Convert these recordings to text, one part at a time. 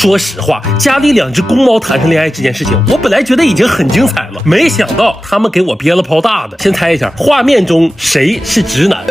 说实话，家里两只公猫谈上恋爱这件事情，我本来觉得已经很精彩了，没想到他们给我憋了泡大的。先猜一下，画面中谁是直男？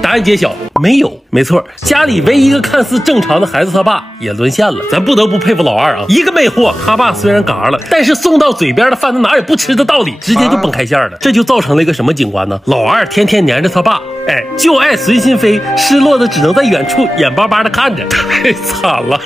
答案揭晓，没有，没错，家里唯一一个看似正常的孩子他爸也沦陷了。咱不得不佩服老二啊，一个魅惑，他爸虽然嘎了，但是送到嘴边的饭他哪有不吃的道理，直接就崩开馅了。这就造成了一个什么景观呢？老二天天黏着他爸，哎，就爱随心飞，失落的只能在远处眼巴巴的看着，太惨了。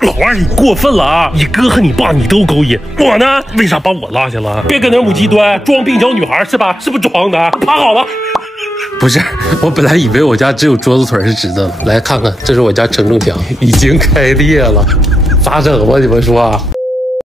老二，你过分了啊！你哥和你爸你都勾引，我呢？为啥把我落下了？别跟那母鸡端，装病娇女孩是吧？是不是装的？趴好了。不是，我本来以为我家只有桌子腿是直的，来看看，这是我家承重墙，已经开裂了，咋整吧？你们说？